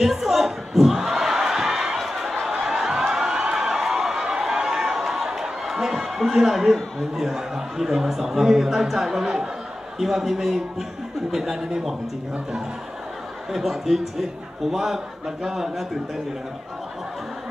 ชิ้ส่วไม่คิดอะไรพี่ไม่มีอะไรครับพี่เดนมาสองรอบพี่ตั้งใจมาพี่พี่ว่าพี่ไม่พี่เป็นด้านที่ไม่เหมาะจริงๆครับแต่ไม่เหมาะจริงๆผมว่ามันก็น่าตื่นเต้นดีนะครับ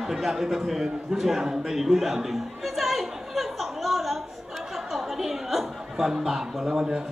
เป็นการเอนเตอร์เทนผู้ชมในอีกรูปแบบหนึ่งไม่ใช่มันสองรอบแล้วแล้วขัดต่อกันเองเหรอฟันบาปหมดแล้ววันเนี้ย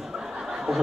โอ้โห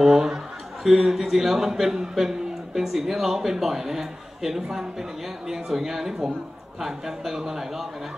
คือจริงๆแล้วมันเป็นเป็นเป็นสิ่งที่ร้องเป็นบ่อยนะฮะ เห็นฟันเป็นอย่างเงี้ยเรียงสวยงามนี่ผมผ่านการเติมมาหลายรอบเลยนะ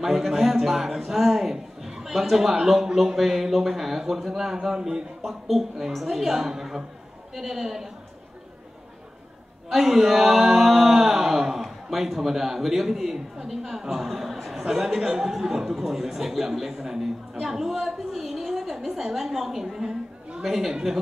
ไม่กระแทกปากใช่บางจังหวะลงลงไปลงไปหาคนข้างล่างก็มีปักปุ๊กอะไรก็มีบ้างนะครับเดี๋ยวเดี๋ยวเดี๋ยวเดี๋ยวไอ้ยาไม่ธรรมดาสวัสดีครับพี่ดีสวัสดีค่ะอ๋อใส่แว่นด้วยกันพิธีหมดทุกคนเลยเสียงแหลมเล็กขนาดนี้ครับอยากรู้ว่าพิธีนี่ถ้าเกิดไม่ใส่แว่นมองเห็นไหมฮะไม่เห็นเลย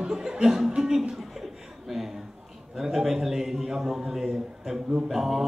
แหม แล้วเคยไปทะเลทีครับลงทะเลเต็มรูปแบบนี้อ๋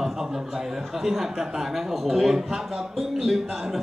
อ ทำลงไปนะที่หัดกระตากนะโอ้โห คลื่นพัดมาปึ้งลืมตามา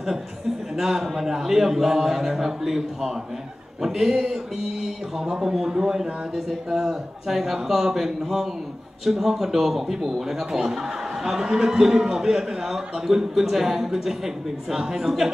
หน้าธรรมดาเรียบร้อยไม่มีแว่แล้วนะครับ ลืมถอดนะ วันนี้มีของมาประมูลด้วยนะเจเซกเตอร์ใช่ครับก็เป็นห้องชุดห้องคอนโดของพี่หมูนะครับผมอ่าเมื่อกี้เป็นที่ดินของพี่เอิร์ธไปแล้ว ตอนนี้กุญกุญแจกุญแจอีกหนึ่งเส้นอะให้น้องเอ็ด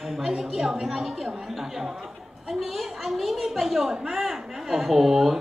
ให้ไมค์อันนี้เกี่ยวไหมคะอันนี้เกี่ยวไหม นะครับ อันนี้อันนี้มีประโยชน์มากนะคะโอ้โห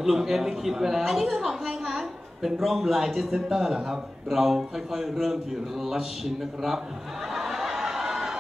ลุงเอ็นนี่คิดไว้แล้ว อันนี้คือของใครคะ เป็นร่มลาย Jetset'er เหรอครับ เราค่อยๆ เริ่มทีละชิ้นนะครับ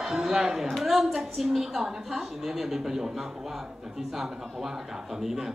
ชิ้นแรกเนี่ย เริ่มจากชิ้นนี้ก่อนนะคะ ชิ้นนี้เนี่ยมีประโยชน์มากเพราะว่าอย่างที่ทราบนะครับ เพราะว่าอากาศตอนนี้เนี่ย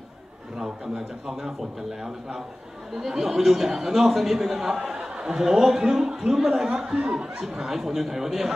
เรากำลังจะเข้าหน้าฝนกันแล้วนะครับเดี๋ยวเดี๋ยวเดี๋เดี๋ยยววออกไปดูแดดข้างนอกสักนิดนึงนะครับ โอ้โหคลื้มคลื้มอะไรครับพี่ ชิบหายฝนอยู่ไหนวะเนี่ย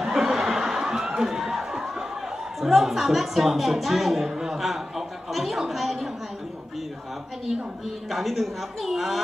ร่มสามารถสกันว่างแดสดดได้ชื่นเลยเนาะอะเอาเอาอันนี้ของใคร อันนี้ของใคร อันนี้ของพี่นะครับ อันนี้ของพี่นะการนิดนึงครับนี่ อ่า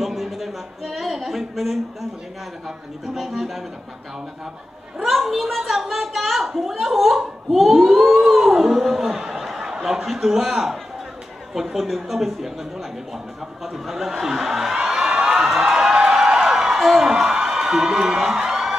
ร่มนี้ไม่ได้มาเดี๋ยวนะเดี๋ยวนะ ไม่ไม่ได้ได้มาง่ายๆนะครับ อันนี้เป็นทำไมร่มคะที่ได้มาจากมาเก๊านะครับร่มนี้มาจากมาเก๊าหูแล้วหู หู เราคิดดูว่า คนคนหนึงต้องไปเสียเงินเท่าไหร่ในบ่อนนะครับเขาถึงให้ร่มฟรีมานะครับเออ ฝีมือนะ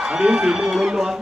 อันนี้ฝีมือล้วน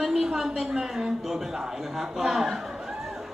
มันมีความเป็นมา โดนไปหลายนะครับ ก็ ค่ะ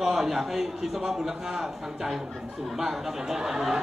ก็อยากให้คิดซะว่ามูลค่าทางใจของผมสูงมากนะครับผมว่าอันนี้นะ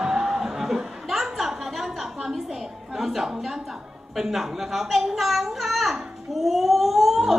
ครับ ด้ามจับค่ะด้ามจับความพิเศษความพิเศษของด้ามจับ เป็นหนังนะครับเป็นหนังค่ะโอ้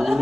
แล้ว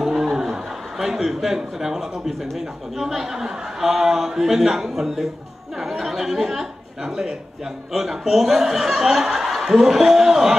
ไม่ตื่นเต้นแสดงว่าเราต้องพรีเซนต์ให้หนักกว่านี้เอาใหม่เอาใหม่เอ่อเป็นหนัง คนลึกหนังหนังหอะไรนังดีอะไรพี่นะๆหนังเลดอย่างเออหนังโป๊ไหมหนังโป๊ โอ้โห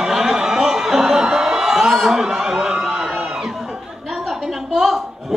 ได้เว้ยได้เว้ยได้ได้ ด้ามจับเป็นหนังโป๊ะโอ้โห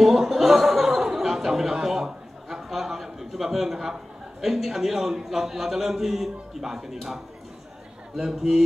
ครับจับเป็นหนังโป๊อะเอาเอาอย่างอื่นขึ้นมาเพิ่มนะครับ เอ้ยนี่อันนี้เราเราเราจะเริ่มที่กี่บาทกันดีครับ เริ่มที่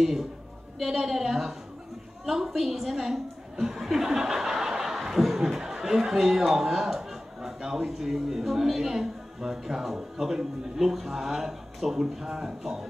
เดี๋ยวเดี๋ยวเดี๋ยวเดี๋ยวฮะล่มฟรีใช่ไหมนี่ฟรีออกนะ มาเก๊าจริงๆนี่ล่มนี่ไง มาเข้าเขาเป็นลูกค้าทรงคุณค่าของ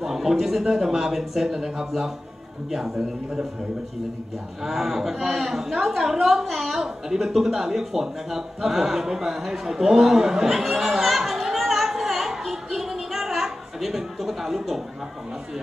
ของ ของเจสเซนเตอร์จะมาเป็นเซตเลยนะครับ รับ ทุกอย่างแต่ละนี้ก็จะเผยมาทีละหนึ่งอย่างนะอ่าครับผมค่อยๆครับนอกจากร่มแล้วอันนี้เป็นตุ๊กตาเรียกฝนนะครับ ถ้าฝนยังไม่มาให้ใช้ตุ๊โอ้กตาเรียกฝยนอันนี้น่ารักอันนี้น่ารักใช่ไหมกินกินอันนี้น่ารัก อันนี้เป็นตุ๊กตาลูกโป่งนะครับของรัสเซีย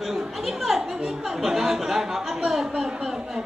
ซึ่ง อันนี้เปิดเป็นนี้เปิดเปิดได้เปิดได้ครับ อะเปิดเปิดเปิดเปิด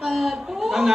เปิดปุ๊บข้างใน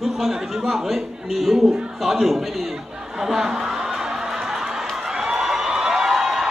ทุกคนอาจจะคิดว่าเฮ้ยมีรูปซ้อนอยู่ไม่มี เพราะว่า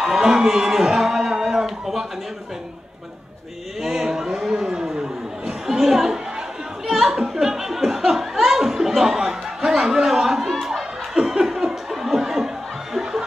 แล้วก็มีนี่ ไม่เอาไม่เอาไม่เอาเพราะว่าอันนี้มันเป็นมั นี่ เดี๋ยวเดี๋ยวเฮ้ยผมบอกก่อน ข้างหลังนี่อะไรวะ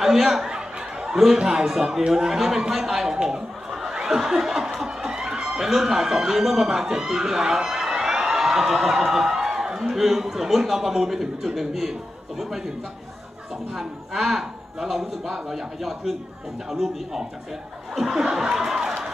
อันเนี้ยรูปถ่ายสองนิ้วนะอันนี้เป็นไพ่ตายของผม เป็นรูปถ่ายสองนิ้วเมื่อประมาณเจ็ดปีที่แล้ว คือสมมุติเราประมูลไปถึงจุดหนึ่งพี่ สมมุติไปถึงสักสองพันอ่า แล้วเรารู้สึกว่าเราอยากให้ยอดขึ้น ผมจะเอารูปนี้ออกจากเซต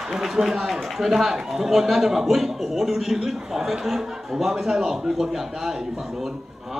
มันไปช่วยได้ ช่วยได้ ทุกคนน่าจะแบบเฮ้ยโอ้โหดูดีขึ้นของเซตนี้ผมว่าไม่ใช่หรอกมีคนอยากได้อยู่ฝั่งโน้นอ่า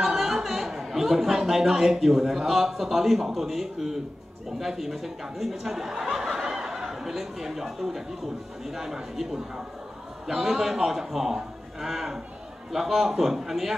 เอาไหมเอาไหมมีคนข้างในน้องเอ็กซ์อยู่นะสครัตอบ story ของตัวนี้คือผมได้ฟรีมาเช่นกันเฮ้ยไม่ใช่ดิผมไปเล่นเกมหยอดตู้จากญี่ปุ่นอันนี้ได้มาจากญี่ปุ่นครับยังไม่เคยออกจากห่ออ่าแล้วก็ส่วนอันเนี้ย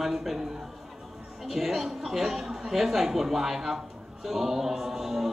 มันเป็น อันนี้เคสเป็นของเคใครสของใคเครสใส่ขวดไวน์ครับ ซึ่งอ๋อ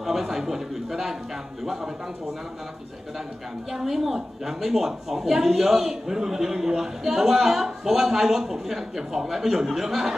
เอาไปใส่ขวดอย่างอื่นก็ได้เหมือนกัน หรือว่าเอาไปตั้งโชว์น่ารักน่ารักเฉยๆก็ได้เหมือนกัน ยังไม่หมด ยังไม่หมดของผมยังมีมีเยอะ อีก เฮ้ยมันมีเยอะอย่างนี้วะ เดี๋ยวเพราะว่าเดี๋ยว เพราะว่าท้ายรถผมเนี่ยเก็บของไร้ประโยชน์อยู่เยอะมาก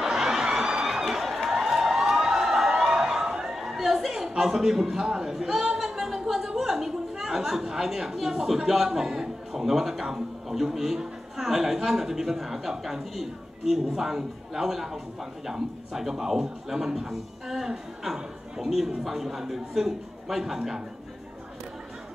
เดี๋ยวสิเอาซะมีคุณค่าเลยสิเออมันมันมันควรจะพูดแบบมีคุณค่าอันว่า สุดท้ายเนี่ยเนี่ยผมสุดยอดของทำให้ของนวัตกรรมของยุคนี้ค่ะ หลาย ๆ ท่านอาจจะมีปัญหากับการที่มีหูฟัง แล้วเวลาเอาหูฟังขยำใส่กระเป๋าแล้วมันพันอ่าอะผมมีหูฟังอยู่อันหนึ่งซึ่งไม่พันกัน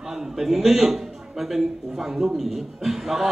มันเป็นยังไงนี่ครับมันเป็นหูฟังลูกหมี แล้วก็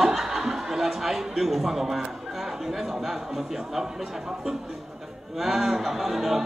เวลาใช้ดึงหูฟังออกมาอะดึงได้สองด้านเอามาเสียบแล้วไม่ใช้พับปึ๊บดึงอ่ากลับบ้านเหมือนเดิม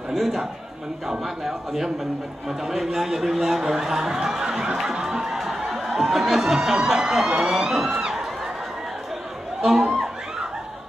แต่เนื่องจากมันเก่ามากแล้วตอนนี้มันมันมันจะอย่าไม่ ดึงแรงอย่าดึงแรงเดี๋ยวมันพังมันไม่สามารถ ต้อง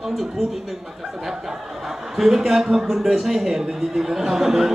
ต้องจุดทูบนิดนึงมันจะสแนปกลับนะครับ คือเป็นการทำบุญโดยใช่เหตุเลยจริงๆแล้วนะครับวันนี้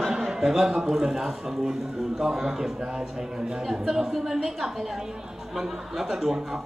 แต่ก็ทำบุญนะนะทำบุญทำบุญก็เอามาเก็บได้ใช้งานได้อเดี๋ยวยู่สรุปคือมันไม่กลับไปแล้วเนี่ยเหรอมันแล้วแต่ดวงครับ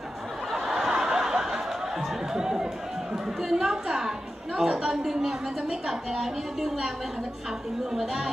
คือนอกจากนอกจากตอนดึงเนี่ยมันจะไม่กลับไปแล้วเนี่ยดึงแรงมันอาจจะขาดติดมือมาได้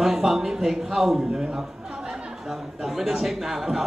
ตอนฟังนี่เพลงเข้าอยู่ใช่ไหมครับเข้าไหมดังผมไม่ได้เช็คนานแล้วครับ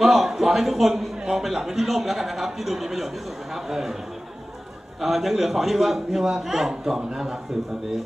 ก็ขอให้ทุกคน มองเป็นหลักไว้ที่ร่มแล้วกันนะครับ ที่ดูมีประโยชน์ที่สุดนะครับเออเอ่อยังเหลือของที่พี่ว่าว่าพี่ว่ากล่องกล่องน่ารักสุดตอนนี้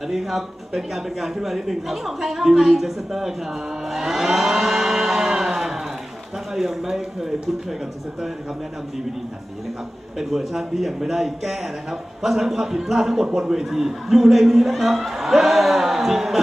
อันนี้ครับเป็นการเป็นงานขึ้นมานิดนึงคอัรันบ นี้ของใครครับดีของวีใครดีเจสเตอร์ครับถ้าใครยังไม่เคยคุ้นเคยกับ Jetset'er นะครับแนะนำ DVD แผ่นนี้นะครับเป็นเวอร์ชันที่ยังไม่ได้แก้นะครับเพราะฉะนั้นความผิดพลาดทั้งหมดบนเวทีอยู่ในนี้นะครับเย้จริงไหม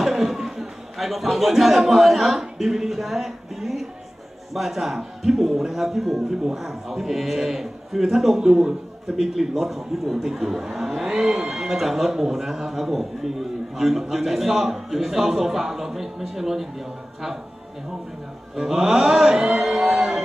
ใครมาฟังเวอร์ใช่ชันกว่านะครับ DVD นะนี้ มาจากพี่หมูนะครับพี่หมูพี่หมูอะโอพี่หเค มูเซ็นคือถ้าดมดูจะมีกลิ่นรสของพี่หมูติดอยู่นะครับนี่มาจากรถหมูนะครับครับผมมีความอยู่ประทัอบยู่ใจใน ซอกอยู่ในซอกโซฟาเราไม่ไม่ใช่รถอย่างเดียวครับ ครับ ในห้องด้วยครับเฮ้ย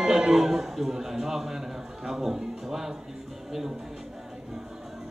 เปิดดูอยู่หลายรอบมากนะครับ ครับผมแต่ว่าไม่รู้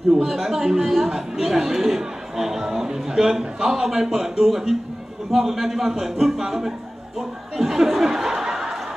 อยู่ใช่ไหมเปิดมีมาแล้วแผ่นมีแผ่นไหมพี่อ๋อมีแผ่นเกินเขาเอาไปเปิดดูกับที่คุณพ่อคุณแม่ที่บ้านเปิดปึ๊บมาแล้วเป็นโอ๊ยเป็นแผ่น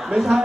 ไม่ใช่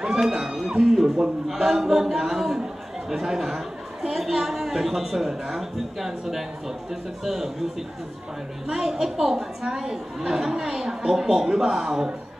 ไม่ใช่หนังที่อยู่บนด้านบนนะด้านบนไม่ใช่นะ เทสแล้วนะเป็นคอนเสิร์ตนะเป็นการแสดงสดเจสเตอร์มิวสิกอินสปิเรชั่นไม่ไอ้ปกอะใช่ แต่ข้างในอะตรงปกหรือเปล่า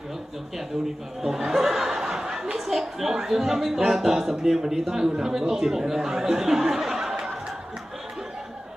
เดี๋ยวเดี๋ยวแกะดูดีกว่าตรงนะไม่เช็คเดี๋ยวเดี๋ยวถ้าไม่ตหรงน้าปตากสำเนียงวันนี้ต้องดูหนังถ้าไม่โรตรคงจิตปกแน่จะตามไปๆทีหลัง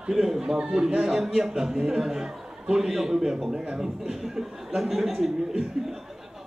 พี่หนึ่งมาพูดหอย่างน้านี้กับเงียบๆแบบนี้นะพูดอย่างนี้กับมือเบียดผมได้ไงครับนั่นคือเรื่องจริงพี่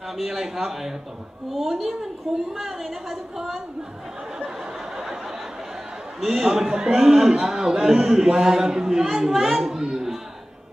อะมีอะไรครับไปครับต่อไปโอ้นี่มันคุ้มมากเลยนะคะทุกคน นี่เอาเป็นคอมโบนะอ้าวแว่นแว่นพิธีแว่นแว่น พิธี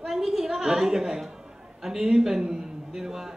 วันพิธีป่ะแล้คะวนี่ยังไงครับ อันนี้เป็นเรียกได้ว่า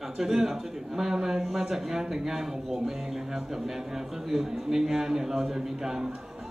อะช่วยถือครับช่วยถือครับมามามาจากงานแต่งงานของผมเองนะครับกับแนทนะครับก็คือในงานเนี่ยเราจะมีการ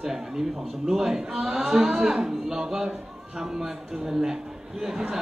แจกอันนี้เป็นของชำร่วยอ๋อ ซึ่งซึ่งเราก็ทำมาเกินแหละ เพื่อที่จะ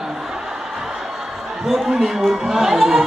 พูดที่มีมูลค่าเดี๋ย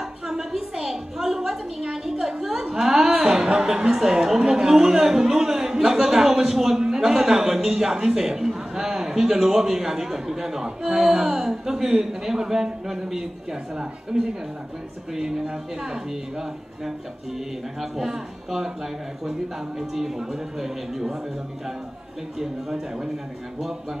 เกิดขึ้นใช่สั่งทำเป็นพิเศษผมผมรู้เลยผมรู้เลยพี่ลักษณะโทรมาชวนแน่ๆลักษณะเหมือนมียานพิเศษใช่พี่จะรู้ว่ามีงานนี้เกิดขึ้นแน่นอน เอใช่ครับอ ก็คืออันนี้มันแว่นมันจะมีแกะสลักก็ไม่ใช่แกะสลักเป็นสกรีนนะครับ N กับ T ก็นะกับ T นะครับผม ค่ะ ก็หลายหลายๆคนที่ตามไอจีผมก็จะเคยเห็นอยู่ว่าเออเรามีการเล่นเกมแล้วก็แจกแว่นในงานแต่งงานเพราะว่าบาง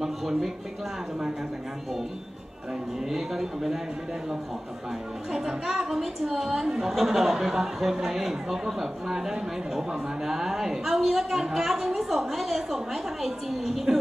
บางคนไม่ไม่กล้าจะมางานแต่งงานผม อะไรอย่างนี้ ก็ที่ทำไม่ได้ไม่ได้เราขอกลับไปอะไรอย่างใครเงี้ยจะกล้าเขาไม่เชิญเขาก็บอกไปบางคนไงเขาก็แบบมาได้ไหมผมก็บอกมาได้ เอางี้ละกันการ์ดยังไม่ส่งให้เลยส่งให้ทางไอจีคิดดู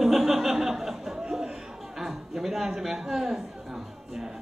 อะยังไม่ได้ใช่ไหม เออ อ้าวแย่ละ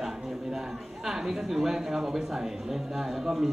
จ่ายยังไม่ได้ อะอันนี่ก็คือแว่นนะครับเอาไปใส่เล่นได้ แล้วก็มี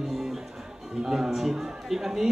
อีกหนึ่งชิ้นอีกอันนี้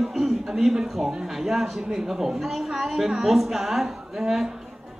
อันนี้เป็นของหายากชิ้นหนึ่งครับผม อะไรคะอะไรคะเป็นโปสการ์ดนะฮะ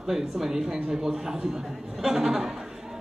เฮ้ยสมัยนี้ใครใช้โปสการ์ดอยู่บ้าง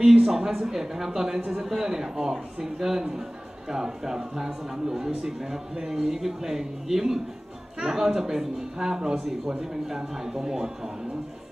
ปี 2011 นะครับ ตอนนั้น Jetset'er เนี่ย ออกซิงเกิลกับกับทางสนามหลวง Music นะครับ เพลงนี้คือเพลงยิ้มค่ะแล้วก็จะเป็นภาพเราสี่คนที่เป็นการถ่ายโปรโมทของ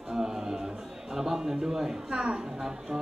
เอ่ออัลบั้มนั้นด้วยค่ะ นะครับ ก็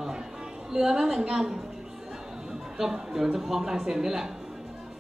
เหลือมาเหมือนกัน ก็เดี๋ยวจะพร้อมลายเซ็นนี่แหละ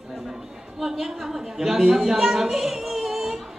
อะไรเนี่ยหมดยังคะหมดยังยังยังมีครับยังยังครับ มีอีก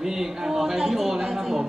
มีอีกอะต่อไปพี่โอนะครับผม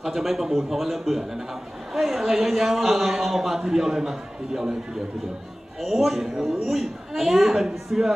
เขาจะไม่ประมูลเพราะว่าเริ่มเบื่อแล้วนะครับเฮ้ยอะไรเยอะแยะวะเอาเลยเอาเอามาทีเดียวเลยมาทีเดียวเลยทีเดียวทีเดียวโอ้ยโอ้ยอะไรอันอะนี้เป็นเสื้อ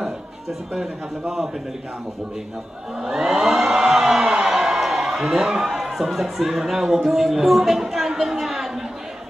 เจสเตอร์นะครับ แล้วก็เป็นนาฬิกาของผมเองครับวันนี้สมศักดิ์ศรีหัวหน้าวงจดูริงๆเลยดูเป็นการเป็นงาน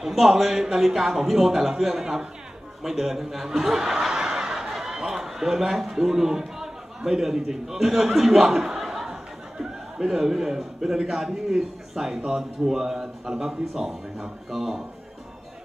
ผมบอกเลยนาฬิกาของพี่โอแต่ละเครื่องนะครับ ไม่เดินทั้งนั้นเดินไหมดูดูไม่เดินจริงเออไม่เดินจริงว่ะๆ ไม่เดินไม่เดินเป็นนาฬิกาที่ใส่ตอนทัวร์อัลบั้มที่2นะครับ ก็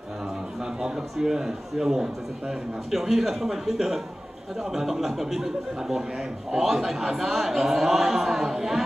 เอ่อมาพร้อมกับเสื้อเสื้อวง Jetset'er นะครับเดี๋ยวพี่แล้วถ้ามันไม่เดินถ้าจะเอาไปทำอะไรกับพี่ฐานบนไงอ๋อใส่ถ่านได้ เป็นอ๋อสบายใจได้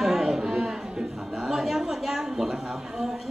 เป็นฐานได้หมดยังหมดยังหมดแล้วครับ โอเค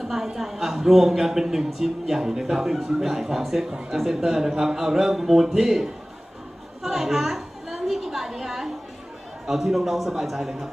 สบายใจอะแล้วรวมกันเป็นหนึ่งชิ้นใหญ่นะครับเป็นหนึ่งชิ้นใหญ่ เป็ของครับเซตของ Jetset'er นะครับเอาเริ่มประมูลที่เท่าไหร่คะ เริ่มที่กี่บาทดีคะ เอาที่น้องๆสบายใจเลยครับ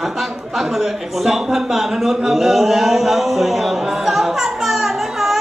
อะตั้งตั้งมาเลยไอ้คนแรก 2,000 บาทนะนุชครับเริ่มแล้วนะครับสวยงามมากสคองรับพันบาทนะคะ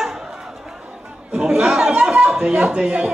ผมแล้วใจเย็นใจเย็น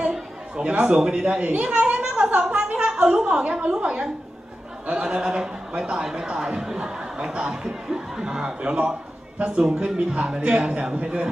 ผมยังแล้วสูงกว่านี้ได้อีกมีใครให้มากกว่าสองพันไหมคะเอาลูกออกยังเอาลูกออกยังเอออันนั้นอันนั้นไม่ตายไม่ตายไม่ตาย อ่าเดี๋ยวรอถ้าสูงขึ้นมีฐานนาฬิกาแถมให้ด้วย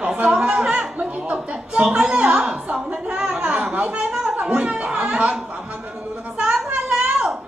สองสพันองพัห้า นห้าเมื่อกี้ตกใจเจ็ดพันเลยเหรอสองพันห้าค่ะครับ มีใครมากกว่าสองอุ้พัยนห้าสามไหมพัคะนสามพันไปทาง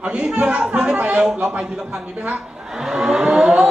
เอางี้เพื่อเพื่อให้ไปเร็วเราไปทีละพันดีไหมฮะโอ้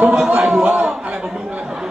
ทุกคนใส่หัวอะไรของมึงอะไรของมึง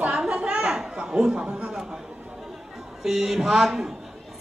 สามพันห้าสามโอ้สามพันห้าแล้วครับสี่พัน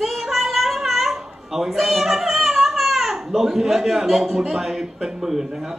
สี่พันแล้วนะคะเอาง่ายสี่ๆนะคพัรันบห้าแล้วค่ะลงพี่เล็กเนี่ยลงทุนไปเป็นหมื่นนะครับ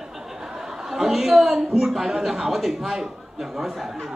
เอางี้เกินพูดไปแล้วจะหาว่าติดไพ่อย่างน้อยแสนหนึ่ง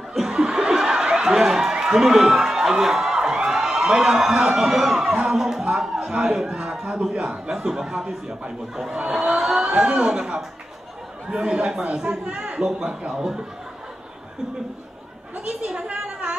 เนี่ยคุณดูดิไอเนี่ย ไม่นับค่าเที่ยวค่าห้องพักค่าเดินทางค่าทุกอย่าง และสุขภาพที่เสียไปบนโต๊ะไพ่แล้วไม่รวมนะครับ เพื่อให้ได้มาซึ่งโลกมาเก๋าเมื่อกี้สี่พันห้านะคะ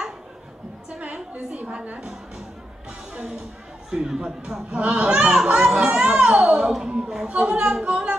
ใช่ไหมหรือสี่พันนะสี่พันห้าห้าห้าพันครัแล้บวเขากำลังเขากำลัง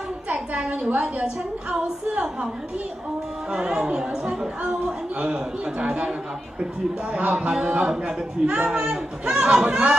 แจกแจงกันอยู่ว่าเดี๋ยวฉันเอาเสื้อของพี่โอนะเดี๋ยวฉันเอาอันนี้เออของพี่กระจายได้นะครับ เป็นทีมได้ห้าพันนะครับทำงานเป็นทีมห้าได้พันครับห้าพันห้า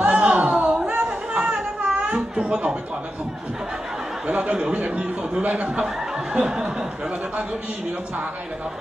ห้าพันห้าโอ้โหห้าพันห้านะคะทุกทุกคนออกไปก่อนนะครับ เดี๋ยวเราจะเหลือ VIP ส่งทุนได้นะครับ เดี๋ยวเราจะตั้งเก้าอี้มีน้ำชาให้นะครับ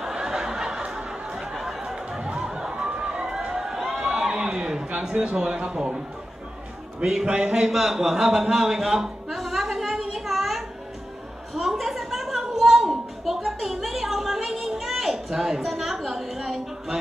นี่การเสื้อโชว์นะครับผม มีใครให้มากกว่า 5,500ไหมครับ มากกว่า ของเจสเตอร์ทองวง ปกติไม่ได้เอามาให้ง่ายใช่ๆจะนับเหรอหรืออะไร ไม่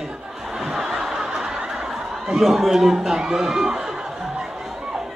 ยกมือลุ้นต่ำด้วย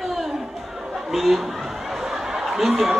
เออมีมีเสียง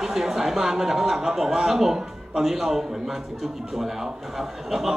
มีเสียงสายมารมาจากข้างหลังครับบอกว่าครับผม ตอนนี้เราเหมือนมาถึงจุดอิ่มตัวแล้วนะครับแล้วก็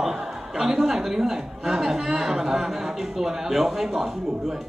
ตอนนี้เท่าไหร่ตอนนี้เท่าไหร่ห้าพันห้าห้าพันห้านะครับอิ่มตัวแล้วเดี๋ยวให้กอดพี่หมูด้วย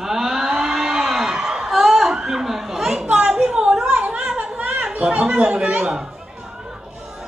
อ่า เออขึ้นมาก่อนให้กอดพี่หมูด้วยห้าพันห้ามีกอดใครทั้งวให้งเลยดีกว่า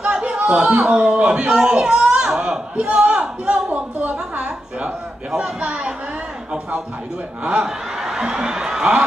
กอดพี่โอกอดพี่โอกอดพี่โอกอดพี่โอ เออพี่โอพี่โอห่วงตัวปะคะเดี๋ยว เดี๋ยวเอา สบายมากเอาคราวถ่ายด้วย อ่า อ่า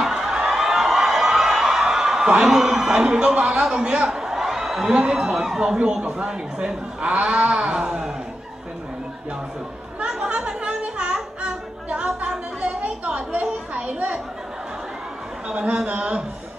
สายมือสายมือต้องวางแล้วตรงเนี้ย อันนี้ว่าได้ถอนคอพี่โอกลับบ้านหนึ่งเส้นอ่าเส้นไหนยาวสุด มากกว่าห้าพันห้าไหมคะอะเดี๋ยวเอาตามนั้นเลยให้กอดด้วยให้ไขด้วย 5,500นะ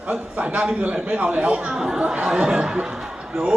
แล้วสายหน้านี่คืออะไรไม่เอาแล้วไม่เอาดู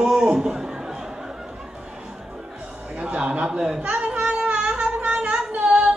ในการจ่านับเลย ห้าพันห้านะคะห้าพันห้านับหนึ่ง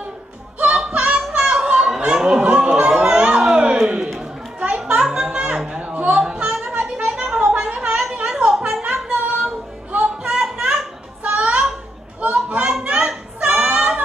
หกพันค่ะหกพัน โอ้โห